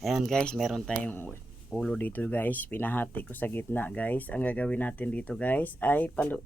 Ayan guys, meron tayong ulo dito guys. Pinahati ko sa gitna guys. Ang gagawin natin dito guys ay palu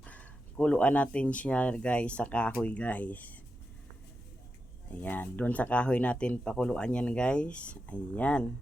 kuluan natin siya guys sa kahoy guys. Ayan, doon sa kahoy natin pakuluan yan guys. Ayan.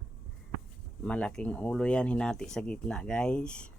Malaking ulo yan, hinati sa gitna guys.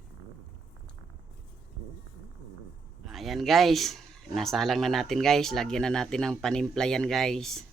Ayan guys. Nasalang na natin guys. Lagyan na natin ng panimpla yan guys.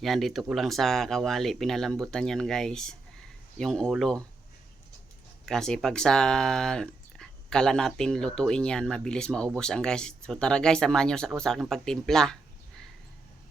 Yan dito ko lang sa kawali pinalambutan yan guys. Yung ulo. Kasi pag sa kala natin lutuin yan, mabilis maubos ang guys. So tara guys, samahan nyo sa, sa aking pagtimpla.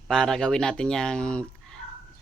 Para gawin natin yung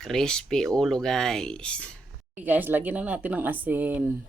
crispy ulo guys. Okay guys, lagyan na natin ng asin.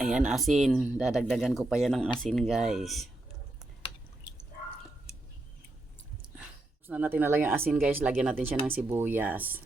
Ayan, asin. Dadagdagan ko pa yan ng asin, guys. Tapos na natin na lang yung asin, guys. Lagyan natin siya ng sibuyas.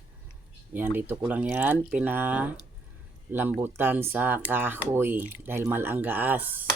Yan, dito ko lang yan. Pinalambutan sa kahoy. Dahil malanggaas.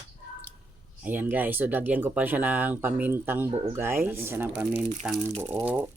Ayan, guys. So, lagyan ko pa siya ng pamintang buo, guys. Lagyan siya ng pamintang buo.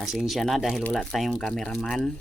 Asin siya na dahil wala tayong cameraman.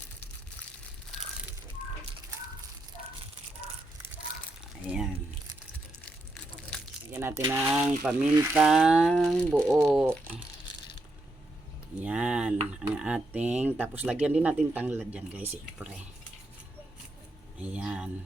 Ayan. Lagyan natin ng pamintang buo. Yan. Ang ating. Tapos lagyan din natin tanglad dyan guys. Siyempre. Ayan.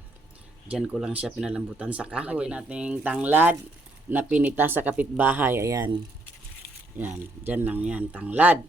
Diyan ko lang siya pinalambutan sa kahoy. Lagyan natin tanglad na pinita sa kapitbahay. Ayan. Yan. Diyan lang yan. Tanglad.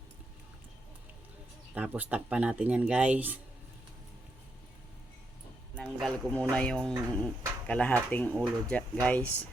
Tapos takpan natin yan guys. Nanggal ko muna yung kalahating ulo guys.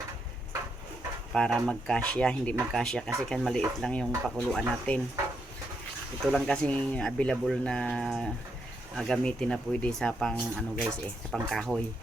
Para magkasya. Hindi magkasya kasi kan maliit lang yung pakuluan natin. Ito lang kasing available na ah, gamitin na pwede sa pang ano guys eh. Sa pang kahoy.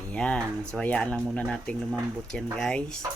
Ayan. So hayaan lang muna nating lumambot yan guys.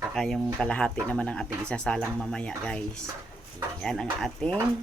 Saka yung kalahati naman ang ating isasalang mamaya guys. Ayan ang ating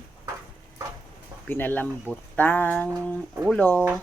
pinalambutang ulo.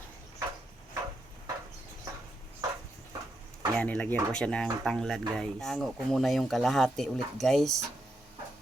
Ayan, nilagyan ko siya ng tanglad guys. Tango ko muna yung kalahati ulit guys.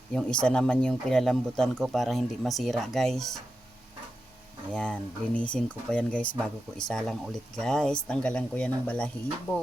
Yung isa naman yung pinalambutan ko para hindi masira guys. Ayan, linisin ko pa yan guys bago ko isalang ulit guys. Tanggalan ko yan ng balahibo.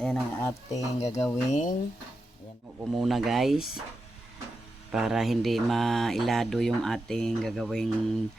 Ayan ang ating gagawing. Ayan ko muna guys para hindi mailado yung ating gagawing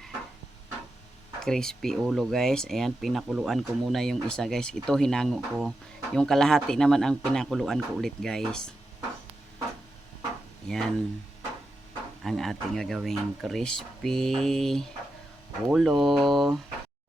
crispy ulo guys. Ayan, pinakuluan ko muna yung isa guys. Ito hinango ko. Yung kalahati naman ang pinakuluan ko ulit guys. Ayan. Ang ating gagawing crispy ulo.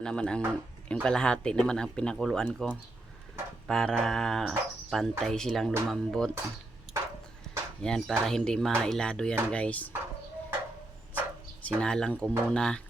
Naman ang yung kalahati naman ang pinakuluan ko para pantay silang lumambot. Yan, para hindi mailado yan guys. Sinalang ko muna.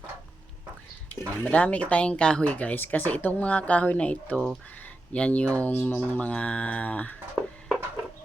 Yan, madami tayong kahoy guys. Kasi itong mga kahoy na ito, yan yung mga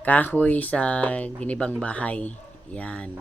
kahoy sa ginibang bahay. Yan.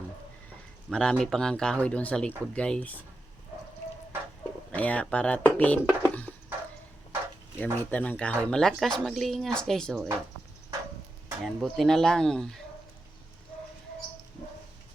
Marami pang ang kahoy doon sa likod guys. Kaya para tipid, gamitan ng kahoy. Malakas maglingas guys. So, eh. Yan, buti na lang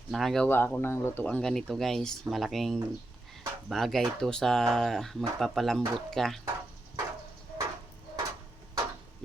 nakagawa ako ng lutuang ganito guys malaking bagay ito sa magpapalambot ka.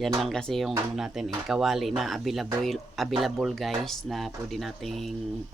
Yan lang kasi yung ano natin eh, kawali na available, available guys na pwede nating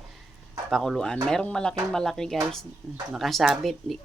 pakuluan. Merong malaking malaki guys nakasabit. Hindi,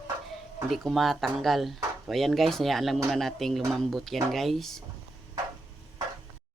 hindi ko matanggal. So ayan guys hayaan lang muna nating lumambot yan guys.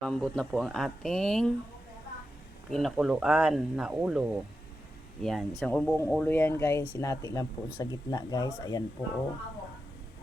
Lumambot na po ang ating pinakuluan na ulo yan, isang buong ulo yan guys. Sinati lang po sa gitna guys. Ayan po oh.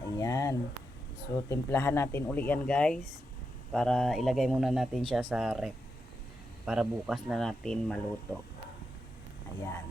Ayan. So, timplahan natin uli yan guys. Para ilagay muna natin siya sa rep. Para bukas na natin maluto. Ayan.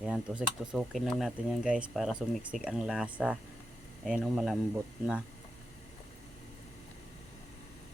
Ayan, tusik-tusukin lang natin yan guys. Para sumiksik ang lasa. Ayan oh, malambot na.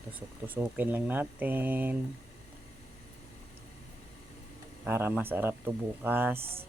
Tusok-tusukin lang natin para masarap to bukas.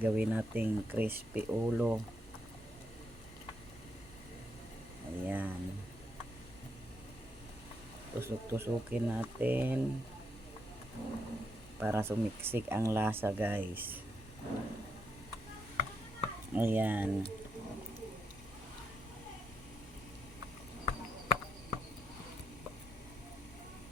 Gawin nating crispy ulo. Ayan. Tusok-tusukin natin. Para sumiksik ang lasa guys. Ayan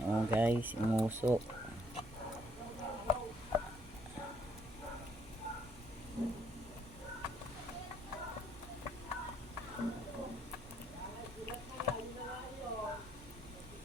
ayan oh guys umuso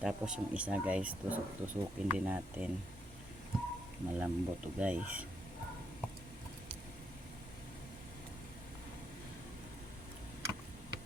Tapos yung isa guys, tusok-tusukin din natin. Malambot to guys.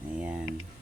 Ayan. Ayan,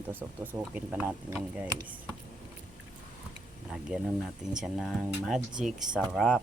tusok-tusukin pa natin yan guys. Lagyan natin siya ng magic sarap.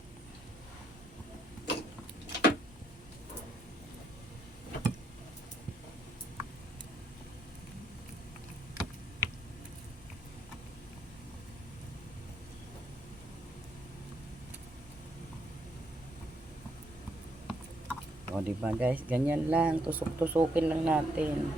O, di ba guys? Ganyan lang. Tusok-tusukin lang natin.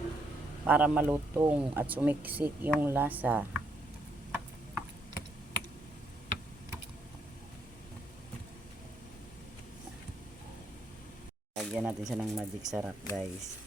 Para malutong at sumiksik yung lasa. Lagyan natin siya ng magic sarap guys.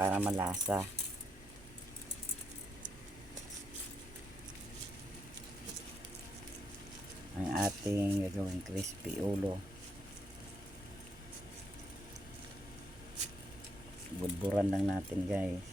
Para malasa. Ang ating gagawing crispy ulo. Budburan lang natin guys.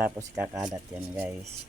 Tapos kakalat yan guys.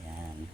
Yan.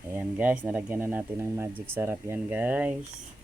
Ayan guys. Nalagyan na natin ng magic sarap yan guys.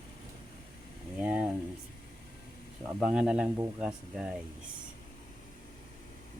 Ayan. So abangan na lang bukas guys.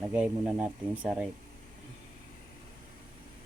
Lagay muna natin sa rep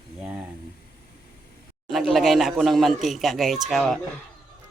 yan. Naglagay na ako ng mantika guys. Tsaka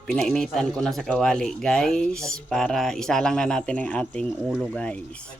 pinainitan ko na sa kawali guys. Para isalang na natin ang ating ulo guys.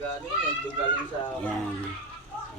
Yan.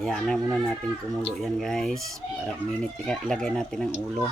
Ayan na muna natin kumulo yan guys. Para minute ilagay natin ang ulo.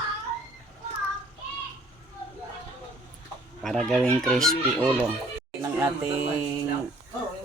Para gawing crispy ulo. ng ating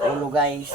ulo guys.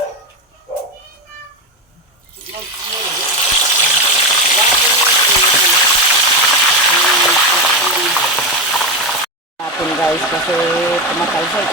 natin guys kasi tumatalsik.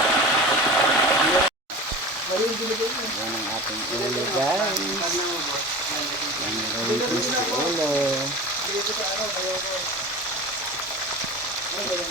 Yan ang ating ulo guys. Yan ang gawin crispy ulo.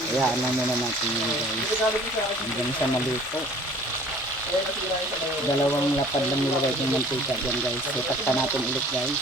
Hayaan na muna natin guys. Hanggang sa maluto. Dalawang lapad lang nilagay kong mantika dyan guys. So takpan natin ulit guys.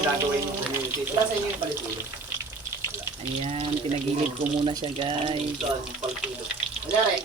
Sarap. Yan guys. Ayan, pinagilid ko muna siya guys.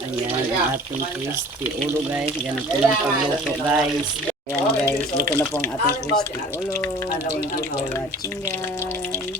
Ayan, ang ating crispy ulo guys. Ganito lang pagluto guys. Ayan guys, luto na po ang ating crispy ulo. Thank you for watching guys.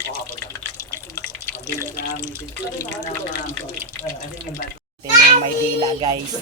Tingnan may dila guys.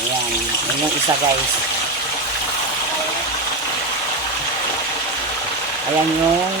Ayan, yun yung isa guys. Ayan yung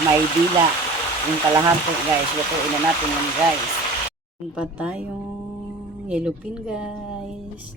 may dila. Yung kalahati guys. Lutuin na natin yun guys. Meron pa tayong yellow pin guys.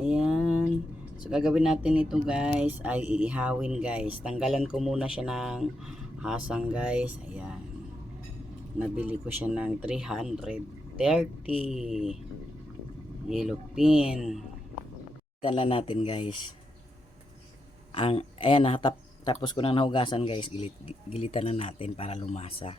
Ayan. So gagawin natin ito guys ay iihawin guys. Tanggalan ko muna siya ng hasang guys. Ayan. Nabili ko siya ng 330 yellow pin. Lang natin guys. Ang, ayan na, tap, tapos ko nang nahugasan guys, gilit, gilitan na natin para lumasa.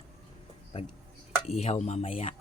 Pag ihaw mamaya.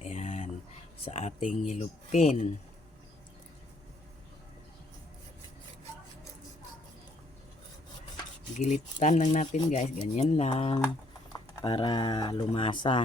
Ayan, sa ating yellow pin. Gilitan lang natin guys, ganyan lang. Para lumasa.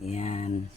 Ayan.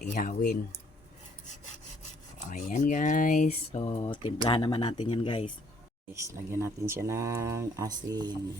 Ihawin. Ayan guys. So, timplahan naman natin yan guys. Guys, lagyan natin siya ng asin.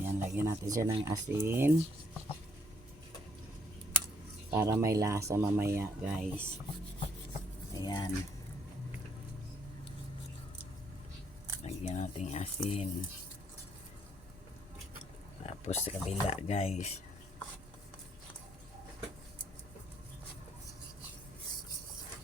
Ayan, lagyan natin siya ng asin. Para may lasa mamaya guys. Ayan. Lagyan natin asin. Tapos sa kabila guys.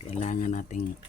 Kailangan nating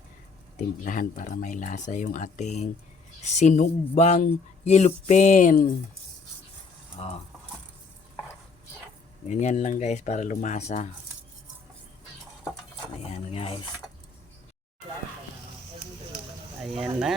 timplahan para may lasa yung ating sinugbang yellow pen. Oh. Ganyan lang guys para lumasa. Ayan guys. Ayan na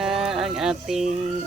ang ating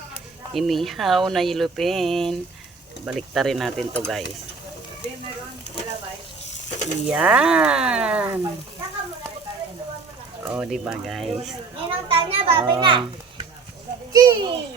inihaw na yellow pen. Baliktarin natin to guys. Yan. Oh, di ba guys? Ninong tanya, babi na. Chee!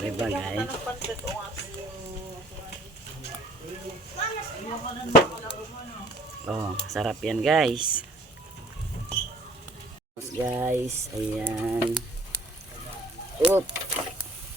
Di ba guys? Oh, sarap yan guys. Guys, ayan. Oop.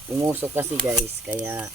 Umusok kasi guys, kaya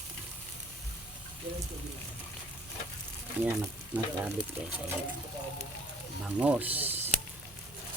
Ayan, nak- nakabit guys. Ayan. Bangos.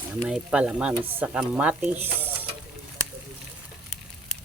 Na may palaman sa kamatis.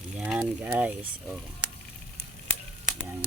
Ayan guys. Oh. Ayan.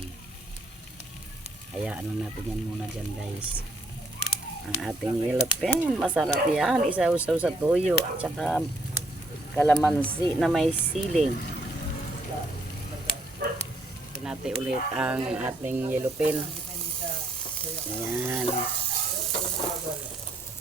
Hayaan lang natin yan muna dyan guys. Ang ating pen. Masarap yan. Isa-usaw sa tuyo. At kalamansi na may siling. Natin ulit ang ating yellow pen. Ayan.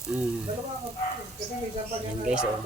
Mm. Ayan guys oh.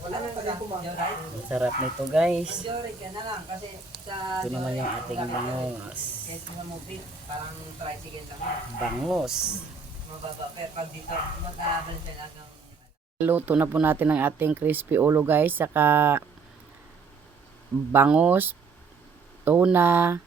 Ang sarap nito guys. Ito naman yung ating bangos. yan. Bangos. Luto na po natin ang ating crispy ulo guys. Saka bangos, tuna.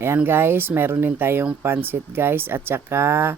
Ayan guys, meron din tayong pansit guys. At saka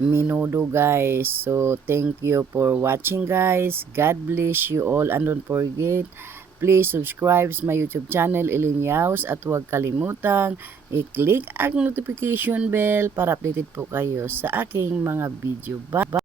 minudo guys. So thank you for watching guys. God bless you all. And don't forget, please subscribe sa my YouTube channel, Ilinyaws. At huwag kalimutang i-click ang notification bell para updated po kayo sa aking mga video. Bye!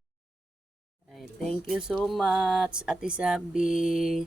Ay, thank you so much, Ate Sabi,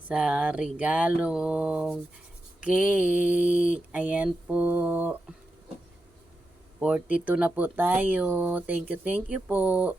sa regalong cake. Ayan po. 42 na po tayo. Thank you, thank you po.